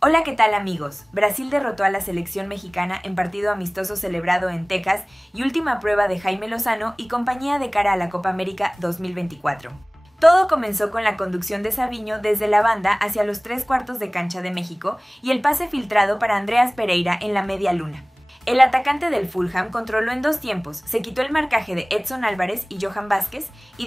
Hola, ¿qué tal amigos? Brasil derrotó a la selección mexicana en partido amistoso celebrado en Texas y última prueba de Jaime Lozano y compañía de cara a la Copa América 2024. Todo comenzó con la conducción de Sabiño desde la banda hacia los tres cuartos de cancha de México y el pase filtrado para Andreas Pereira en la media luna. El atacante del Fulham controló en dos tiempos, se quitó el marcaje de Edson Álvarez y Johan Vázquez y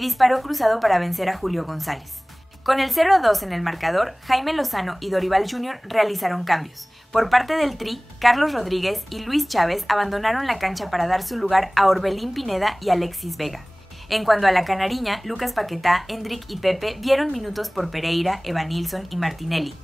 disparó cruzado para vencer a Julio González. Con el 0-2 en el marcador, Jaime Lozano y Dorival Jr. realizaron cambios. Por parte del Tri, Carlos Rodríguez y Luis Chávez abandonaron la cancha para dar su lugar a Orbelín Pineda y Alexis Vega. En cuanto a la canariña, Lucas Paquetá, Hendrik y Pepe vieron minutos por Pereira, Evanilson y Martinelli.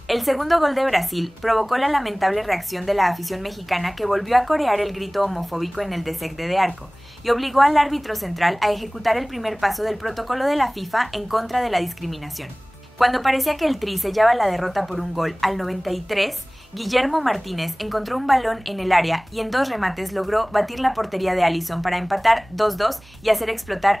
El segundo gol de Brasil provocó la lamentable reacción de la afición mexicana que volvió a corear el grito homofóbico en el desecte de arco y obligó al árbitro central a ejecutar el primer paso del protocolo de la FIFA en contra de la discriminación. Cuando parecía que el Tri sellaba la derrota por un gol al 93, Guillermo Martínez encontró un balón en el área y en dos remates logró batir la portería de Allison para empatar 2-2 y hacer explotar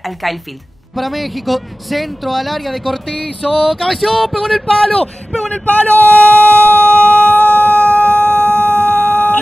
al Kyle Field para México. Centro al área de Cortizo. Cabeció, pegó en el palo. Pegó en el palo.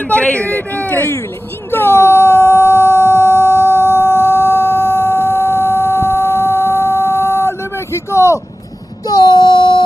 Increíble, increíble, increíble. ¡Gol de México! ¡Gol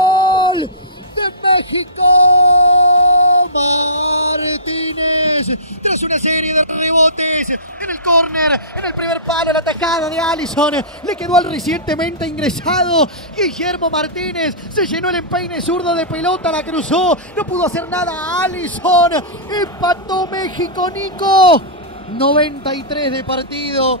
tras una serie de rebotes en el córner, en el primer palo, la atacada de Allison. Le quedó al recientemente ingresado Guillermo Martínez. Se llenó el empeine zurdo de pelota, la cruzó. No pudo hacer nada Allison. Empató México, Nico. 93 de partido.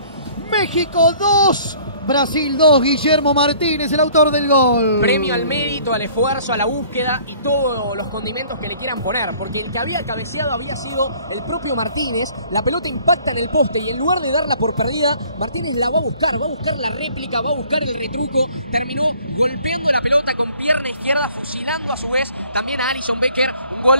México 2. Brasil 2, Guillermo Martínez, el autor del gol. Premio al mérito, al esfuerzo, a la búsqueda y todos los condimentos que le quieran poner, porque el que había cabeceado había sido el propio Martínez. La pelota impacta en el poste y en lugar de darla por perdida, Martínez la va a buscar, va a buscar la réplica, va a buscar el retruco. Terminó golpeando la pelota con pierna izquierda, fusilando a su vez también a Alison Becker. Un gol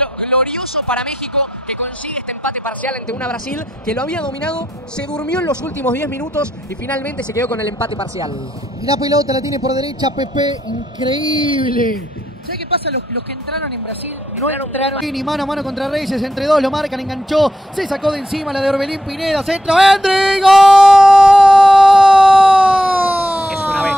glorioso para México que consigue este empate parcial ante una Brasil que lo había dominado, se durmió en los últimos 10 minutos y finalmente se quedó con el empate parcial. La pelota la tiene por derecha Pepe, increíble. ¿Sabes qué pasa? Los, que entraron en Brasil no entraron. Y mano a mano contra Reyes, entre dos lo marcan, enganchó, se sacó de encima la de Orbelín Pineda, centro, Hendrik,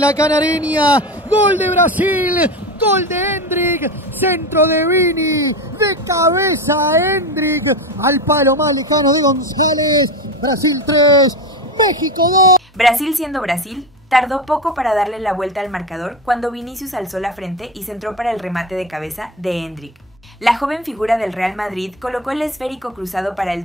la canareña. Gol de Brasil. Gol de Hendrik. Centro de Vini. De cabeza Hendrik. Al palo más lejano de González. Brasil 3. México 2. Brasil siendo Brasil. Tardó poco para darle la vuelta al marcador cuando Vinicius alzó la frente y centró para el remate de cabeza de Hendrik. La joven figura del Real Madrid colocó el esférico cruzado para el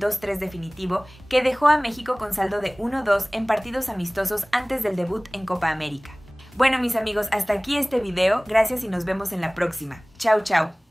2-3 definitivo que dejó a México con saldo de 1-2 en partidos amistosos antes del debut en Copa América. Bueno mis amigos, hasta aquí este video, gracias y nos vemos en la próxima. Chao chao.